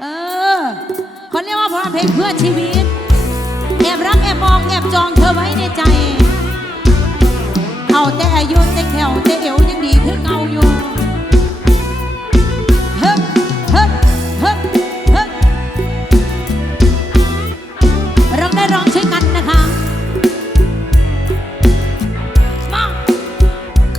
เออคขาเรียกว่าพร้องเพลงเพื่อชีวิต แอบรักแอบมองแอบจองเธอไว้ในใจ เอาแต่อายุแต่แขวแต่เอวยังดีขึ้นเกาอยู่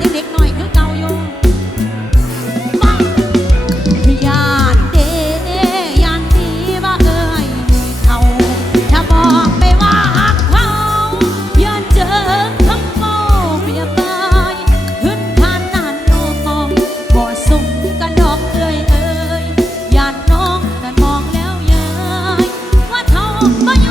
เล็กๆหน่อย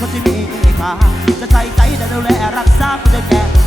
คนที่มีค่าจะใส่ใจแต่ดูแลรักษาคนได้แก่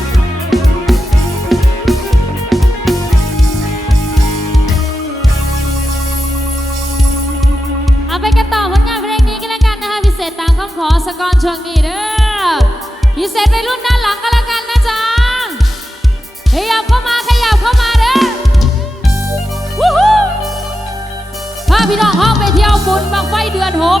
อบบุญบางไฟเดือนหก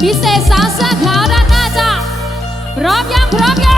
พิเศษสาวเสื้อขาวด้านหน้าจ้าพร้อมยังพร้อมยัง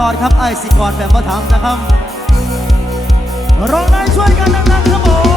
ลอดครับไอซิกรแฟนประถมนะครับร้องได้ช่วยกันดังๆครับผม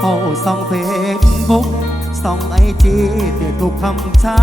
เอาสองเฟซบุ๊กส่องไอจีเติดทุกคำเช้า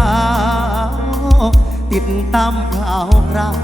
ติดตามข่าวคราว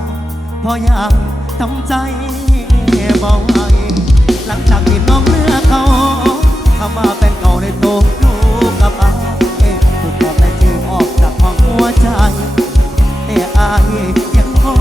พออยากทำใจเบาไอ หลังจากที่น้องเลือกเขาเข้ามาเป็นเก่าในโต๊ะลูกกระเป๋าเอ๊ะถูกบอกในจีออกจากห้องหัวใจแต่อายยังพอ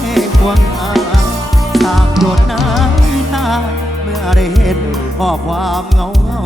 เอ๊ห่วงอาสาบโดนน้ำตา เมื่อได้เห็นข้อความเงาเงา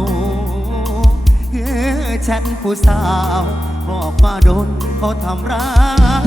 แชทผู้สาว บอกว่าโดนเขาทำร้า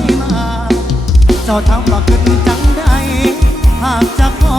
ยมา เจ้าทำว่าขึ้นจังได้หากจะขอ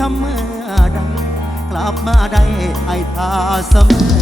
ทำเมื่กลับมาได้ไอ้ทาเสมอ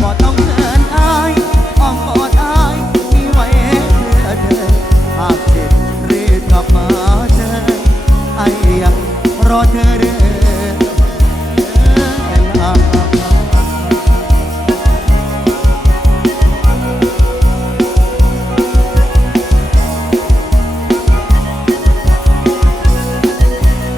ก็ต้องเหินอายอ้อมกอดอายมีไว้เพื่อเธอหากเจ็บรีบกลับมาเจอไอ้ยังรอเธอ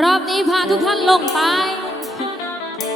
รอบนี้พาทุกท่านลงไป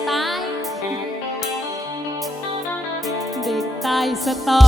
ตายเด็กตายสตอ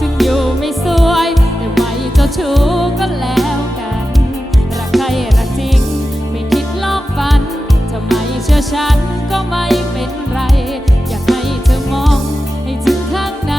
ถึงอยู่ไม่สวย แต่ไว้เจ้าชู้ก็แล้วกัน รักใครรักจริง ไม่คิดลอกฟันทำไมเชื่อฉันก็ไม่เป็นไร อยากให้เธอมองให้ถึงข้างใน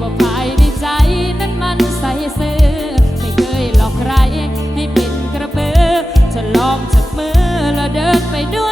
ว่าภายในใจนั้นมันใสซื่อไม่เคยหลอกใครให้เป็นกระเบือจะลอง เดินไปด้วย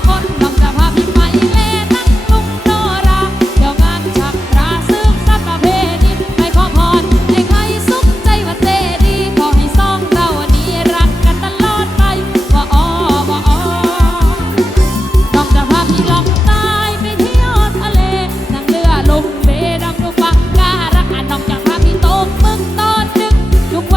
con la